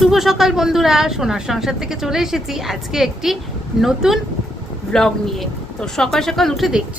শুভ সকাল বন্ধুরা। সোনার সংসার থেকে চলে এসেছি আজকে একটি নতুন ব্লগ নিয়ে। তো সকাল সকাল উঠে দেখছ?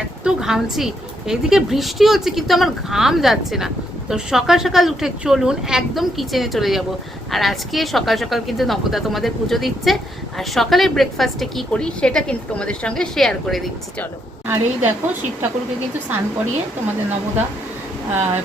এত ঘামছি। এইদিকে বৃষ্টি হচ্ছে, কিন্তু আমার ঘাম যাচ্ছে না। তো সকাল সকাল উঠে চলুন একদম কিচেনে চলে যাব। আর আজকে সকাল সকাল কিন্তু নবদা তোমাদের পুজো দিচ্ছে। আর সকালে ব্রেকফাস্টে কি করি, সেটা কিন্তু তোমাদের সঙ্গে শেয়ার করে দিচ্ছি, চলো। আর এই দেখো, শিব ঠাকুরকে কিন্তু স্নান করিয়ে তোমাদের নবদা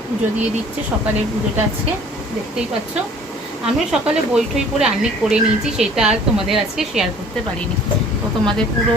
পুজো দিয়ে দিচ্ছে সকালের পুজোটা আজকে। দেখতেই পাচ্ছ? আমি সকালে বই ঠই করে আর্নি করে নিয়েছি, সেটা আর তোমাদের আজকে শেয়ার করতে পারিনি। তো তোমাদের পুরো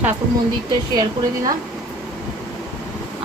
ঠাকুর মন্দিরটা শেয়ার করে দিলাম।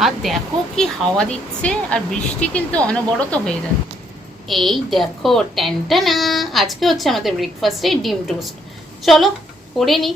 আর দেখো কি হাওয়া দিচ্ছে, আর বৃষ্টি কিন্তু অনবরত হয়ে যাচ্ছে। এই দেখো ট্যান্টানা আজকে হচ্ছে আমাদের ব্রেকফাস্টে ডিম টোস্ট। চলো, করে নিই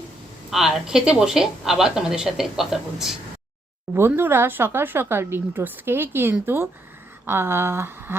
আর খেতে বসে আবার তোমাদের সাথে কথা বলছি। বন্ধুরা, সকাল সকাল ডিম টোস্ট খেয়ে কিন্তু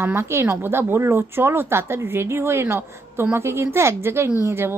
আমাকে নবদা বলল, চলো তাড়াতাড়ি রেডি হয়ে নাও, তোমাকে কিন্তু এক জায়গায় নিয়ে যাব।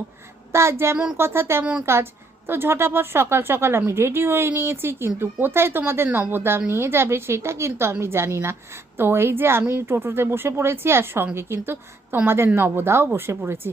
তা যেমন কথা তেমন কাজ। তো ঝটাপট সকাল সকাল আমি রেডি হয়ে নিয়েছি, কিন্তু কোথায় তোমাদের নবদা নিয়ে যাবে সেটা কিন্তু আমি জানি না। তো এই যে আমি টোটোতে বসে পড়েছি আর সঙ্গে কিন্তু তোমাদের নবদাও বসে পড়েছি।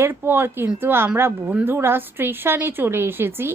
এরপর কিন্তু আমরা বন্ধুরা স্টেশনে চলে এসেছি,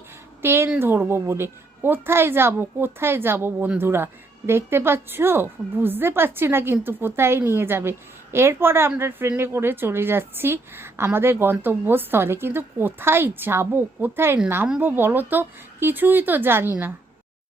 ট্রেন ধরবো বলে। কোথায় যাব কোথায় যাব বন্ধুরা? দেখতে পাচ্ছ? বুঝতে পারছি না কিন্তু কোথায় নিয়ে যাবে। এরপরে আমরা ট্রেনে করে চলে যাচ্ছি আমাদের গন্তব্যস্থলে। কিন্তু কোথায় যাব? কোথায় নামবো বলো তো? কিছুই তো জানি না।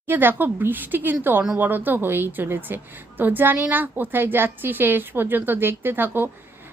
দেখো, বৃষ্টি কিন্তু অনবরত হয়েই চলেছে। তো জানি না কোথায় যাচ্ছি, শেষ পর্যন্ত দেখতে থাকো।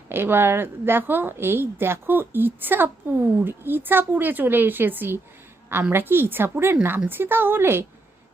এবার দেখো, এই দেখো ইচ্ছাপুর ইচ্ছাপুরে চলে এসেছি। আমরা কি ইচ্ছাপুরে নামছি তাহলে?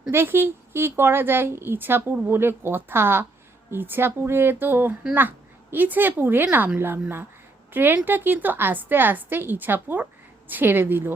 দেখি কি করা যায়। ইছাপুর বলে কথা। ইছাপুরে তো, না ইচ্ছেপুরে নামলাম না। ট্রেনটা কিন্তু আস্তে আস্তে ইছাপুর ছেড়ে দিল।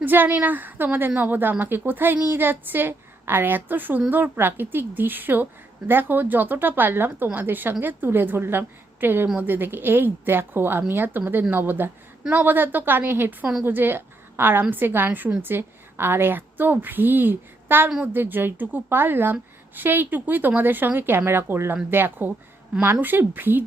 জানি না তোমাদের নবদা আমাকে কোথায় নিয়ে যাচ্ছে। আর এত সুন্দর প্রাকৃতিক দৃশ্য, দেখো, যতটা পারলাম তোমাদের সঙ্গে তুলে ধরলাম। ট্রেনের মধ্যে থেকে, এই দেখো, আমি আর তোমাদের নবদা। নবদা তো কানে হেডফোন গুঁজে আরামসে গান শুনছে। আর এত ভিড় তার মধ্যে যেইটুকু পারলাম, সেইটুকুই তোমাদের সঙ্গে ক্যামেরা করলাম। দেখো, মানুষের ভিড়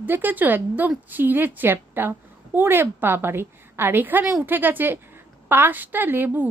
দেখেছ? একদম চিড়ে চ্যাপটা। ওরে বাবারে! আর এখানে উঠে গেছে পাঁচটা লেবু।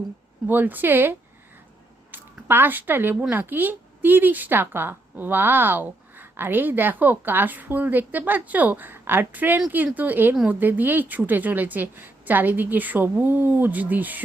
বলছে, পাঁচটা লেবু নাকি তিরিশ টাকা। ওয়াও! আর এই দেখো কাশফুল দেখতে পাচ্ছ? আর ট্রেন কিন্তু এর মধ্যে দিয়েই ছুটে চলেছে। চারিদিকে সবুজ দৃশ্য।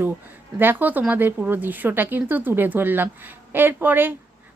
দেখো তোমাদের পুরো দৃশ্যটা কিন্তু তুলে ধরলাম। এরপরে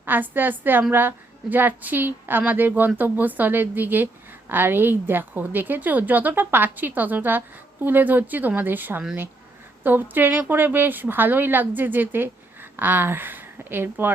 আস্তে আস্তে আমরা যাচ্ছি আমাদের গন্তব্যস্থলের দিকে। আর এই দেখো, দেখেছ? যতটা পাচ্ছি ততটা তুলে ধরছি তোমাদের সামনে। তো ট্রেনে করে বেশ ভালোই লাগছে যেতে। আর এরপর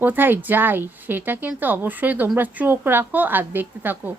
কোথায় যাই সেটা কিন্তু অবশ্যই তোমরা চোখ রাখো আর দেখতে থাকো।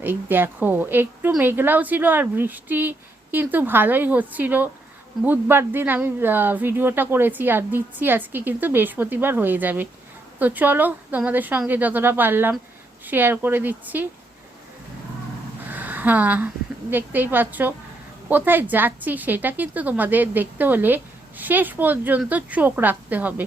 এই দেখো, একটু মেঘলাও ছিল আর বৃষ্টি কিন্তু ভালোই হচ্ছিল। বুধবার দিন আমি ভিডিওটা করেছি আর দিচ্ছি আজকে কিন্তু বৃহস্পতিবার হয়ে যাবে। তো চলো তোমাদের সঙ্গে যতটা পারলাম শেয়ার করে দিচ্ছি। হ্যাঁ দেখতেই পাচ্ছ। কোথায় যাচ্ছি সেটা কিন্তু তোমাদের দেখতে হলে শেষ পর্যন্ত চোখ রাখতে হবে।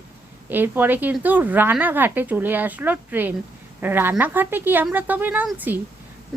এরপরে কিন্তু রানাঘাটে চলে আসলো ট্রেন। রানাঘাটে কি আমরা তবে নামছি?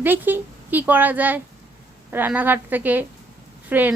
দেখি কি করা যায়। রানাঘাট থেকে ট্রেন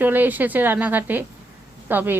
চলে এসেছে রানাঘাটে। তবে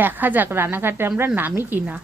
দেখা যাক রানাঘাটে আমরা নামি কি না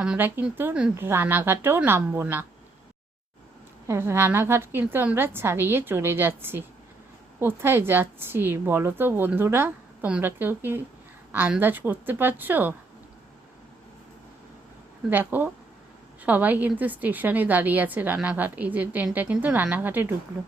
আমরা কিন্তু রানাঘাটেও নামবো না। রানাঘাট কিন্তু আমরা ছাড়িয়ে চলে যাচ্ছি। কোথায় যাচ্ছি বলো তো বন্ধুরা? তোমরা কেউ কি আন্দাজ করতে পারছ? দেখো, সবাই কিন্তু স্টেশনে দাঁড়িয়ে আছে রানাঘাট। এই যে ট্রেনটা কিন্তু রানাঘাটে ঢুকলো।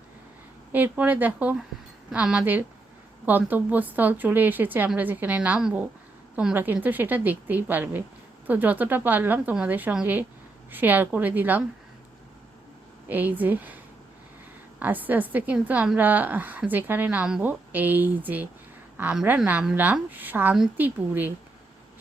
এরপরে দেখো, আমাদের গন্তব্যস্থল চলে এসেছে, আমরা যেখানে নামবো, তোমরা কিন্তু সেটা দেখতেই পারবে। তো যতটা পারলাম তোমাদের সঙ্গে শেয়ার করে দিলাম। এই যে, আস্তে আস্তে কিন্তু আমরা যেখানে নামবো, এই যে, আমরা নামলাম শান্তিপুরে।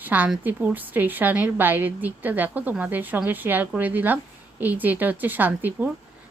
শান্তিপুর স্টেশনের বাইরের দিকটা দেখো, তোমাদের সঙ্গে শেয়ার করে দিলাম। এই যে, এটা হচ্ছে শান্তিপুর।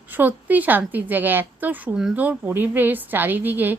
সত্যি শান্তির জায়গা, এত সুন্দর পরিবেশ, চারিদিকে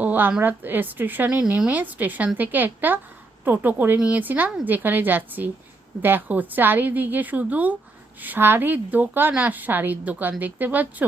ও আমরা স্টেশনে নেমে স্টেশন থেকে একটা টোটো করে নিয়েছিলাম, যেখানে যাচ্ছি। দেখো, চারিদিকে শুধু শাড়ির দোকান আর শাড়ির দোকান, দেখতে পাচ্ছ?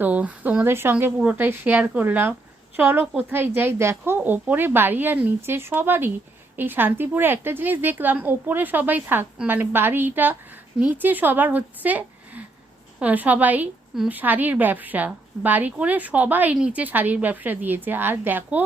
তো তোমাদের সঙ্গে পুরোটাই শেয়ার করলাম। চলো কোথায় যাই? দেখো, ওপরে বাড়ি আর নিচে সবারই এই শান্তিপুরে একটা জিনিস দেখলাম, ওপরে সবাই থাক মানে বাড়িটা, নিচে সবার হচ্ছে সবাই শাড়ির ব্যবসা। বাড়ি করে সবাই নিচে শাড়ির ব্যবসা দিয়েছে। আর দেখো,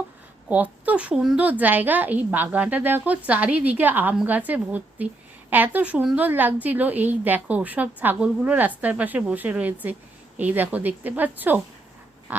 কত সুন্দর জায়গা। এই বাগানটা দেখো, চারিদিকে আম গাছে ভর্তি। এত সুন্দর লাগছিল। এই দেখো, সব ছাগলগুলো রাস্তার পাশে বসে রয়েছে। এই দেখো, দেখতে পাচ্ছ?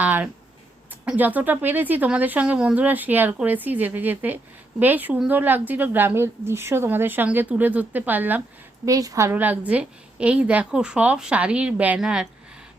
আর যতটা পেরেছি তোমাদের সঙ্গে বন্ধুরা শেয়ার করেছি যেতে যেতে। বেশ সুন্দর লাগছিল গ্রামের দৃশ্য তোমাদের সঙ্গে তুলে ধরতে পারলাম। বেশ ভালো লাগছে। এই দেখো, সব শাড়ির ব্যানার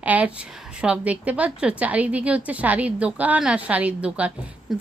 অ্যাড সব দেখতে পাচ্ছ? চারিদিকে হচ্ছে শাড়ির দোকান আর শাড়ির দোকান।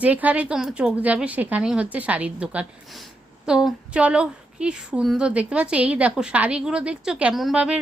যেখানে তোমার চোখ যাবে সেখানেই হচ্ছে শাড়ির দোকান। তো চলো, কি সুন্দর দেখতে পাচ্ছ? এই দেখো, শাড়িগুলো দেখছ? কেমনভাবে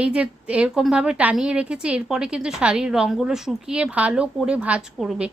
এই যে এরকমভাবে টানিয়ে রেখেছে, এরপরে কিন্তু শাড়ির রঙগুলো শুকিয়ে ভালো করে ভাঁজ করবে।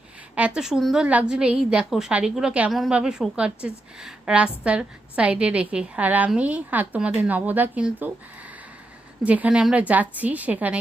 এত সুন্দর লাগছিল। এই দেখো, শাড়িগুলো কেমনভাবে শুকাচ্ছে রাস্তার সাইডে রেখে। আর আমি আর তোমাদের নবদা কিন্তু যেখানে আমরা যাচ্ছি, সেখানে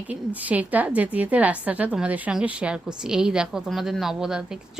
সেটা যেতে যেতে রাস্তাটা তোমাদের সঙ্গে শেয়ার করছি। এই দেখো তোমাদের নবদা দেখছ?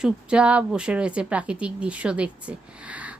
চুপচাপ বসে রয়েছে, প্রাকৃতিক দৃশ্য দেখছে।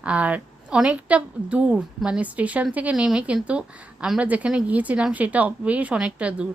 আর অনেকটা দূর মানে স্টেশন থেকে নেমে কিন্তু আমরা যেখানে গিয়েছিলাম, সেটা বেশ অনেকটা দূর।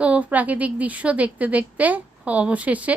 তো প্রাকৃতিক দৃশ্য দেখতে দেখতে অবশেষে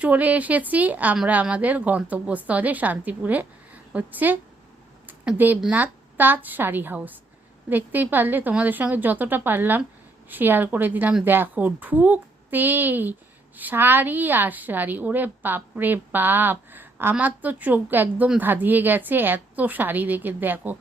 চলে এসেছি আমরা আমাদের গন্তব্যস্থলে, শান্তিপুরে হচ্ছে দেবনাথ তাঁত শাড়ি হাউস। দেখতেই পারলে তোমাদের সঙ্গে যতটা পারলাম শেয়ার করে দিলাম। দেখো, ঢুকতেই শাড়ি আর শাড়ি। ওরে বাপরে বাপ, আমার তো চোখ একদম ধাঁধিয়ে গেছে এত শাড়ি দেখে। দেখো,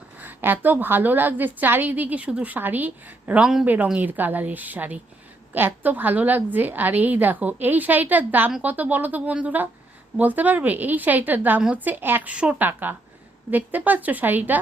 এত ভালো লাগছে চারিদিকে শুধু শাড়ি, রং বেরঙের কালারের শাড়ি। এত ভালো লাগছে। আর এই দেখো, এই শাড়িটার দাম কত বলো তো বন্ধুরা? বলতে পারবে? এই শাড়িটার দাম হচ্ছে একশো টাকা। দেখতে পাচ্ছ শাড়িটা?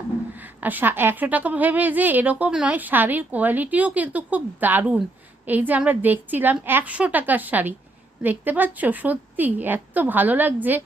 আর একশো টাকা ভেবে যে এরকম নয়, শাড়ির কোয়ালিটিও কিন্তু খুব দারুণ। এই যে আমরা দেখছিলাম একশো টাকার শাড়ি। দেখতে পাচ্ছ? সত্যি, এত ভালো লাগছে।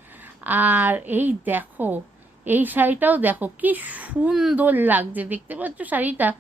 আর এই দেখো, এই শাড়িটাও দেখো, কি সুন্দর লাগছে। দেখতে পাচ্ছ শাড়িটা?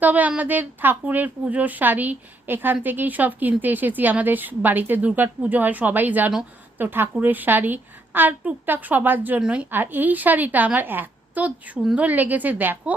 তবে আমাদের ঠাকুরের পুজোর শাড়ি, এখান থেকেই সব কিনতে এসেছি। আমাদের বাড়িতে দুর্গার পুজো হয়, সবাই জানো। তো ঠাকুরের শাড়ি আর টুকটাক সবার জন্যই। আর এই শাড়িটা আমার এত সুন্দর লেগেছে, দেখো।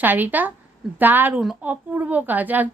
শাড়িটা দারুণ, অপূর্ব কাজ, আর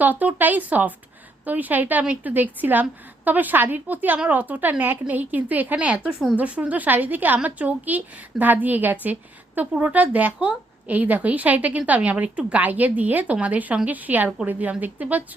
ততটাই সফট তো এই শাড়িটা আমি একটু দেখছিলাম। তবে শাড়ির প্রতি আমার অতটা ন্যাক নেই, কিন্তু এখানে এত সুন্দর সুন্দর শাড়ি দেখে আমার চৌকি ধাঁধিয়ে গেছে। তো পুরোটা দেখো, এই দেখো, এই শাড়িটা কিন্তু আমি আবার একটু গায়ে দিয়ে তোমাদের সঙ্গে শেয়ার করে দিলাম, দেখতে পাচ্ছ?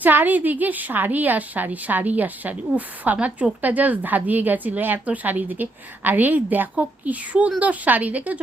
চারিদিকে শাড়ি আর শাড়ি শাড়ি আর শাড়ি। উফ, আমার চোখটা জাস্ট ধাঁধিয়ে গেছিল এত শাড়ি দেখে। আর এই দেখো কি সুন্দর শাড়ি, দেখেছ?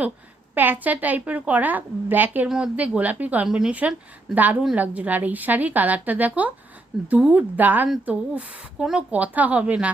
প্যাচা টাইপের করা ব্ল্যাকের মধ্যে গোলাপি কম্বিনেশন দারুণ লাগছিল। আর এই শাড়ি কালারটা দেখো, দুর্দান্ত। উফ, কোনো কথা হবে না।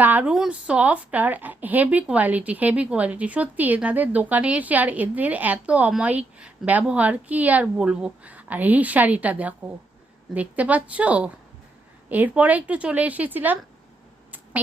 দারুণ সফট আর হেভি কোয়ালিটি হেভি কোয়ালিটি সত্যি, এনাদের দোকানে এসে আর এদের এত অমায়িক ব্যবহার কি আর বলব? আর এই শাড়িটা দেখো দেখতে পাচ্ছ? এরপরে একটু চলে এসেছিলাম।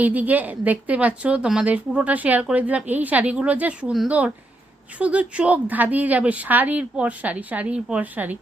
এইদিকে দেখতে পাচ্ছ, তোমাদের পুরোটা শেয়ার করে দিলাম। এই শাড়িগুলো যে সুন্দর, শুধু চোখ ধাঁধিয়ে যাবে, শাড়ির পর শাড়ি, শাড়ির পর শাড়ি।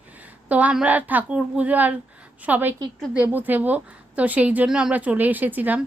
তো আমরা ঠাকুর পুজো আর সবাইকে একটু দেবো থেবো, তো সেই জন্য আমরা চলে এসেছিলাম।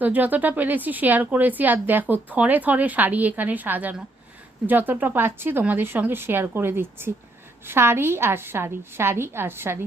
তো যতটা পেরেছি শেয়ার করেছি, আর দেখো, থরে থরে শাড়ি এখানে সাজানো। যতটা পাচ্ছি তোমাদের সঙ্গে শেয়ার করে দিচ্ছি। শাড়ি আর শাড়ি শাড়ি আর শাড়ি।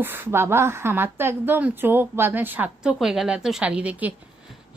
উফ, বাবা, আমার তো একদম চোখ বাঁধে, সার্থক হয়ে গেল এত শাড়ি দেখে।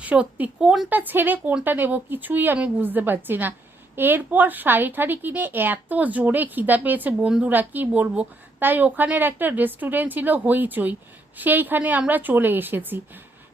সত্যি, কোনটা ছেড়ে কোনটা নেব কিছুই আমি বুঝতে পারছি না। এরপর শাড়ি ঠাড়ি কিনে এত জোরে খিদা পেয়েছে বন্ধুরা, কি বলব? তাই ওখানের একটা রেস্টুরেন্ট ছিল হইচই, সেইখানে আমরা চলে এসেছি।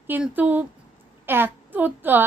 কিন্তু এত,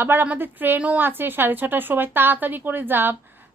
আবার আমাদের ট্রেনও আছে সাড়ে ছটার সময়, তাড়াতাড়ি করে যা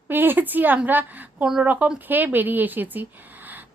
পেয়েছি আমরা কোনো রকম খেয়ে বেরিয়ে এসেছি।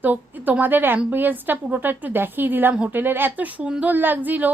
তো তোমাদের অ্যাম্বিয়েন্সটা পুরোটা একটু দেখিয়ে দিলাম হোটেলের। এত সুন্দর লাগছিল।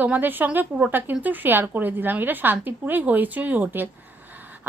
তোমাদের সঙ্গে পুরোটা কিন্তু শেয়ার করে দিলাম। এটা শান্তিপুরেই হয়েছেই হোটেল।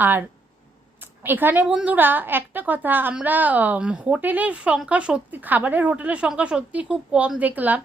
আর এখানে বন্ধুরা, একটা কথা, আমরা হোটেলের সংখ্যা সত্যি, খাবারের হোটেলের সংখ্যা সত্যি খুব কম দেখলাম।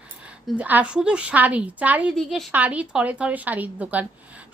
আর শুধু শাড়ি, চারিদিকে শাড়ি, থরে থরে শাড়ির দোকান।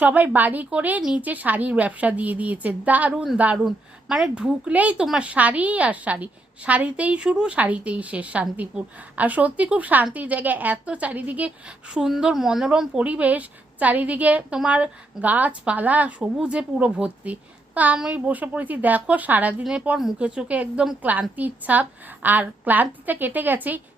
সবাই বাড়ি করে নিচে শাড়ির ব্যবসা দিয়ে দিয়েছে। দারুণ দারুণ। মানে ঢুকলেই তোমার শাড়ি আর শাড়ি। শাড়িতেই শুরু, শাড়িতেই শেষ শান্তিপুর। আর সত্যি খুব শান্তির জায়গায় এত চারিদিকে সুন্দর মনোরম পরিবেশ, চারিদিকে তোমার গাছপালা, সবুজে পুরো ভর্তি। তা আমি বসে পড়েছি, দেখো সারাদিনের পর মুখে চোখে একদম ক্লান্তির ছাপ, আর ক্লান্তিটা কেটে গেছে,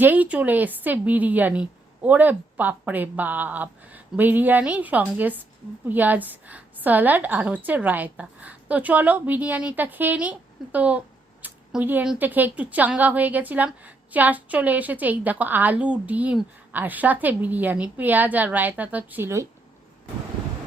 যেই চলে এসছে বিরিয়ানি। ওরে বাপরে বাপ! বিরিয়ানি, সঙ্গে পেঁয়াজ স্যালাড আর হচ্ছে রায়তা। তো চলো বিরিয়ানিটা খেয়ে নিই তো বিরিয়ানিটা খেয়ে একটু চাঙ্গা হয়ে গেছিলাম। চাষ চলে এসেছে। এই দেখো, আলু, ডিম আর সাথে বিরিয়ানি। পেঁয়াজ আর রায়তা তো ছিলই।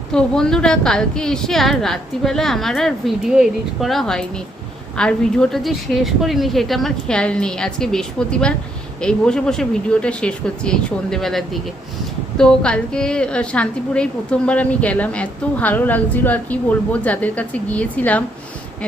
তো বন্ধুরা, কালকে এসে আর রাত্রিবেলা আমার আর ভিডিও এডিট করা হয়নি। আর ভিডিওটা যে শেষ করিনি, সেটা আমার খেয়াল নেই। আজকে বৃহস্পতিবার এই বসে বসে ভিডিওটা শেষ করছি এই সন্ধেবেলার দিকে। তো কালকে শান্তিপুরেই প্রথমবার আমি গেলাম। এত ভালো লাগছিল আর কি বলব, যাদের কাছে গিয়েছিলাম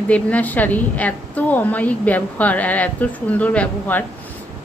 দেবনাথ শাড়ি, এত অমায়িক ব্যবহার আর এত সুন্দর ব্যবহার।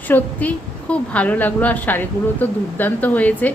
সত্যি খুব ভালো লাগল আর শাড়িগুলো তো দুর্দান্ত হয়েছে।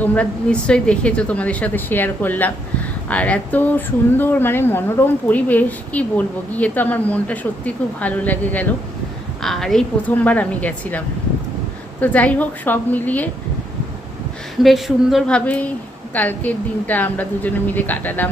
তোমরা নিশ্চয়ই দেখেছ, তোমাদের সাথে শেয়ার করলাম। আর এত সুন্দর মানে মনোরম পরিবেশ, কি বলব? গিয়ে তো আমার মনটা সত্যি খুব ভালো লেগে গেল। আর এই প্রথমবার আমি গেছিলাম। তো যাই হোক, সব মিলিয়ে বেশ সুন্দরভাবেই কালকের দিনটা আমরা দুজনে মিলে কাটালাম।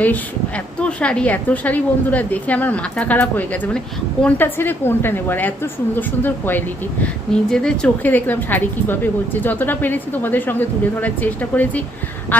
বেশ, এত শাড়ি এত শাড়ি বন্ধুরা দেখে আমার মাথা খারাপ হয়ে গেছে। মানে কোনটা ছেড়ে কোনটা নেব? এত সুন্দর সুন্দর কোয়ালিটি নিজেদের চোখে দেখলাম শাড়ি কীভাবে হচ্ছে। যতটা পেরেছি তোমাদের সঙ্গে তুলে ধরার চেষ্টা করেছি।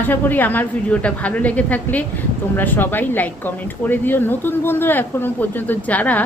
আশা করি আমার ভিডিওটা ভালো লেগে থাকলে তোমরা সবাই লাইক কমেন্ট করে দিও। নতুন বন্ধুরা এখনও পর্যন্ত যারা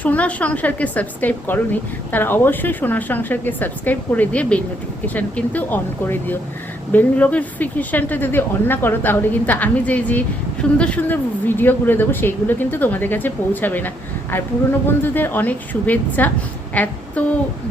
সোনার সংসারকে সাবস্ক্রাইব করনি, তারা অবশ্যই সোনার সংসারকে সাবস্ক্রাইব করে দিয়ে বেল নোটিফিকেশান কিন্তু অন করে দিও। বেল নোটিফিকেশানটা যদি অন না করো, তাহলে কিন্তু আমি যেই যে সুন্দর সুন্দর ভিডিওগুলো দেবো, সেইগুলো কিন্তু তোমাদের কাছে পৌঁছাবে না। আর পুরনো বন্ধুদের অনেক শুভেচ্ছা। এত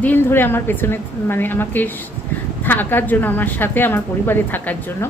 দিন ধরে আমার পেছনে মানে আমাকে থাকার জন্য, আমার সাথে আমার পরিবারে থাকার জন্য,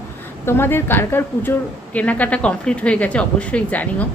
তোমাদের কার কার পুজোর কেনাকাটা কমপ্লিট হয়ে গেছে অবশ্যই জানিও।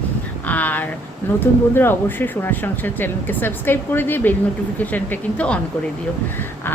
আর নতুন বন্ধুরা অবশ্যই সোনার সংসার চ্যানেলকে সাবস্ক্রাইব করে দিয়ে বেল নোটিফিকেশানটা কিন্তু অন করে দিও।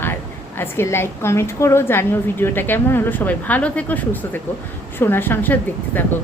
আর আজকে লাইক কমেন্ট করো, জানিও ভিডিওটা কেমন হলো। সবাই ভালো থেকো, সুস্থ থেকো, সোনার সংসার দেখতে থাকো।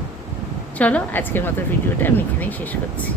চলো, আজকের মতো ভিডিওটা আমি এখানেই শেষ করছি।